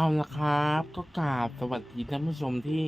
เอาละครับ ก็กราบสวัสดีท่านผู้ชมที่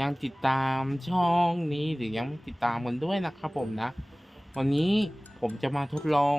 ยังติดตามช่องนี้หรือยังไม่ติดตามกันด้วยนะครับผมนะ วันนี้ผมจะมาทดลอง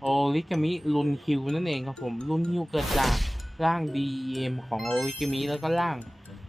โอริกามิรุนฮิวนั่นเองครับผมรุนฮิวเกิดจากร่าง DEM ของโอริกามิแล้วก็ร่าง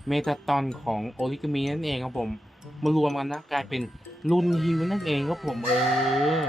เมตาตอนของโอริกามินั่นเองครับผมมารวมกันนะกลายเป็นรุนฮิวนั่นเองครับผมเออ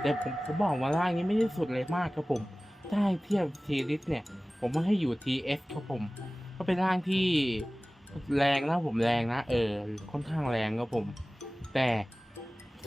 แต่ผมผมบอกว่าร่างนี้ไม่ได้สุดเลยมากครับผมถ้าเทียบทีลิสเนี่ย ผมว่าให้อยู่ TS ครับผม ก็เป็นร่างที่แรงนะผมแรงนะ เออ ค่อนข้างแรงครับผม แต่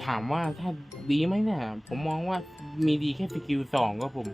ถามว่าถ้าดีไหมเนี่ย ผมมองว่ามีดีแค่สกิลสองครับผม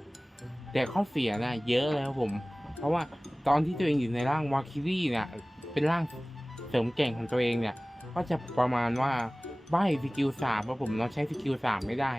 แต่ข้อเสียนะเยอะแล้วผม เพราะว่าตอนที่ตัวเองอยู่ในร่างวาคิรี่เนี่ย เป็นร่างเสริมเก่งของตัวเองเนี่ย ก็จะประมาณว่าใบสกิลสามครับผมเราใช้สกิลสามไม่ได้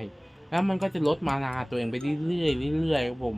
แล้วมันก็จะลดมานาตัวเองไปเรื่อยๆเรื่อยๆครับผม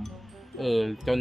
เออจน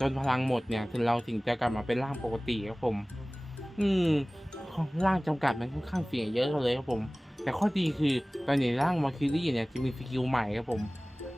จนพลังหมดเนี่ยถึงเราถึงจะกลับมาเป็นร่างปกติครับผม อืมร่างจำกัดมันค่อนข้างเสี่ยงเยอะเลยครับผม แต่ข้อดีคือตอนนี้ร่างมาคิรี่เนี่ยจะมีสกิลใหม่ครับผม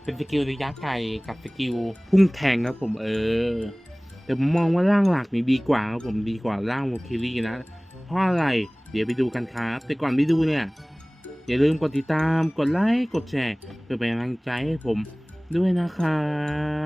เป็นสกิลระยะไกลกับสกิลพุ่งแทงครับผมเออ แต่ผมมองว่าร่างหลักนี่ดีกว่าครับผมดีกว่าร่างวอคิรี่นะ เพราะอะไรเดี๋ยวไปดูกันครับ แต่ก่อนไปดูเนี่ยอย่าลืมกดติดตาม กดไลค์ กดแชร์เพื่อเป็นกำลังใจให้ผมด้วยนะครั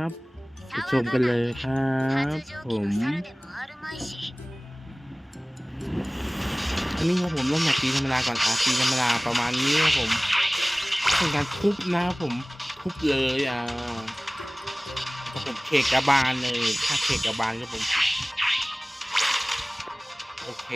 บ ชมกันเลยครับผมอันนี้ครับผมเริ่มจากตีธรรมดาก่อนอะตีธรรมดาประมาณนี้ครับผมเป็นการทุบนะครับผมทุบเลยอะครับผมเขกกระบาลเลยถ้าเขกกระบาลครับผมโอเค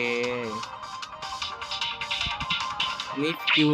อันนี้สกิล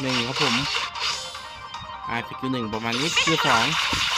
หนึ่งครับผมอ่าสกิลหนึ่งประมาณนี้สกิลสอง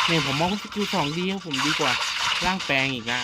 เนี่ยผมมองว่าสกิลสองดีครับผมดีกว่าร่างแปลงอีกนะ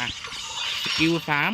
สกิลสาม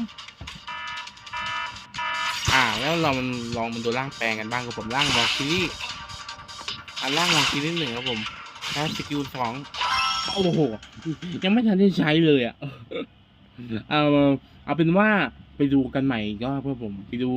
อ่า แล้วเรามันลองมันดูร่างแปลงกันบ้างครับผมร่างวอลคิรี่อ่าร่างวอลคิรี่หนึ่งครับผมแล้วสกิลสองโอ้โหยังไม่ทันได้ใช้เลยอะเอาเอาเป็นว่าไปดูกันใหม่อีกรอบครับผมไปดู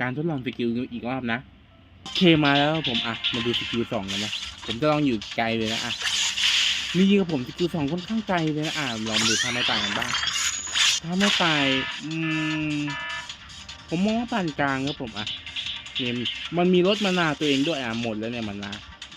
การทดลองสกิลอีกรอบนะโอเคมาแล้วครับผมอะมาดูสกิลสองกันนะผมจะลองอยู่ไกลเลยนะอะ นี่ครับผมสกิลสองค่อนข้างไกลเลยนะอะลองดูท่าไม้ตายกันบ้างท่าไม้ตายอืมผมมองว่าปานกลางครับผมอะเนี่ยมันมีรถมานาตัวเองด้วยอะหมดแล้วเนี่ยมันนะ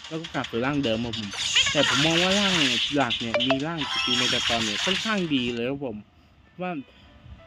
แล้วก็กลับสู่ร่างเดิมครับผม แต่ผมมองว่าร่างหลักเนี่ยมีร่างสกิลเมตาตอนเนี่ยค่อนข้างดีเลยครับผมว่า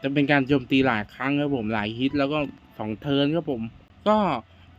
จะเป็นการโจมตีหลายครั้งครับผมหลายฮิตแล้วก็สองเทิร์นครับผม ก็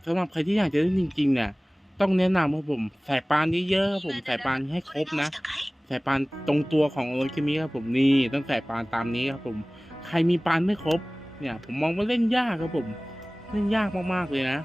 สำหรับใครที่อยากจะเล่นจริงๆเนี่ย ต้องแนะนำครับผมสายปานเยอะๆครับผมสายปานให้ครบนะสายปานตรงตัวของโอเคมิครับผมนี่ต้องสายปานตามนี้ครับผมใครมีปานไม่ครบ เนี่ย ผมมองว่าเล่นยากครับผม เล่นยากมากๆเลยนะ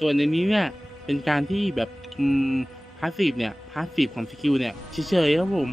ส่วนในนี้เนี่ย เป็นการที่แบบอืมพาสซีฟเนี่ยพาสซีฟของสกิลเนี่ยเฉยๆครับผม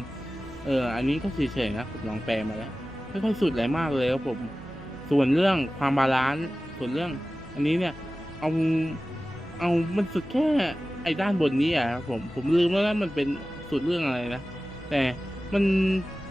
เอออันนี้ก็เฉยๆนะผมลองแปลมาแล้วไม่ค่อยสุดอะไรมากเลยครับผม ส่วนเรื่องความบาลานซ์ส่วนเรื่อง อันนี้เนี่ย เอา เอามันสุดแค่ไอ้ด้านบนนี้อะครับผมผมลืมแล้วว่ามันเป็นสุดเรื่องอะไรนะแต่มัน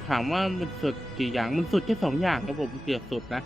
ถามว่ามันสุดกี่อย่างมันสุดแค่สองอย่างครับผมเกือบสุดนะ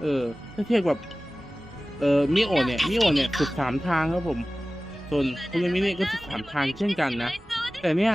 เออ ถ้าเทียบกับเออมิโอเนี่ยมิโอเนี่ยสุดสามทางครับผม ส่วนคุณมิเนี่ยก็สุดสามทางเช่นกันนะแต่เนี่ย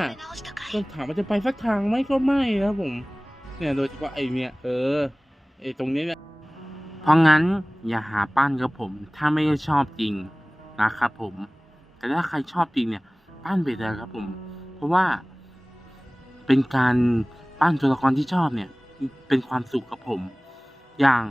ก็ถามว่าจะไปสักทางไหมก็ไม่ครับผม เนี่ยโดยเฉพาะไอเนี่ย เออไอตรงนี้เนี่ยเพราะงั้นอย่าหาปั้นครับผม ถ้าไม่ชอบจริง นะครับผม แต่ถ้าใครชอบจริงเนี่ย ปั้นไปเลยครับผม เพราะว่าเป็นการปั้นตัวละครที่ชอบเนี่ย เป็นความสุขกับผม อย่าง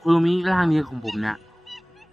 คุโรมิร่างนี้ของผมเนี่ย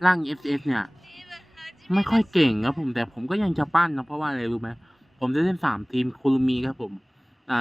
ร่าง S S เนี่ย ไม่ค่อยเก่งครับผม แต่ผมก็ยังจะปั้นนะเพราะว่าอะไรรู้ไหมผมจะเล่นสามทีมคุรุมีครับผม อ่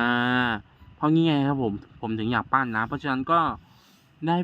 า เพราะงี้ไงครับผม ผมถึงอยากปั้นนะ เพราะฉะนั้นก็ได้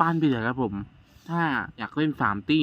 ปั้นไปเลยครับผม ถ้าอยากเล่นสามตี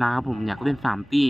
นะครับผมอยากเล่นสามตี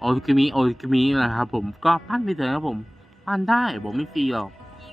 โอริมิโอริมินะครับผมก็ปั้นไปเลยครับผม ปั้นได้ผมไม่ฟรีหรอก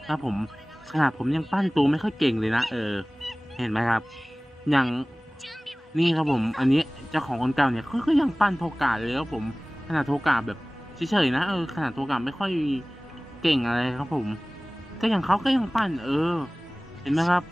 ครับผมขนาดผมยังปั้นตัวไม่ค่อยเก่งเลยนะเออ เห็นไหมครับ อย่างนี่ครับผม อันนี้เจ้าของคนเก่าเนี่ยก็ยังปั้นโทกาเลยครับผมขนาดโทกาแบบเฉยๆนะเออขนาดตัวกลับไม่ค่อยเก่งอะไรครับผม ก็อย่างเขาก็ยังปั้น เออ เห็นไหมครับ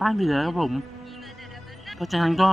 ปั้นไปเลยครับผม เพราะฉะนั้นก็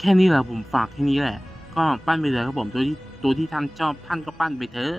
แค่นี้แหละผมฝากแค่นี้แหละ ก็ปั้นไปเลยครับผมตัวที่ตัวที่ท่านชอบท่านก็ปั้นไปเถอะ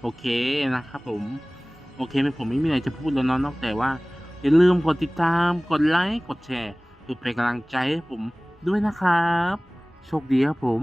โอเคนะครับผม โอเคไม่ผมไม่มีอะไรจะพูดแล้วเนาะนอกแต่ว่าอย่าลืมกดติดตามกดไลค์กดแชร์เพื่อเป็นกำลังใจให้ผมด้วยนะครับ โชคดีครับผม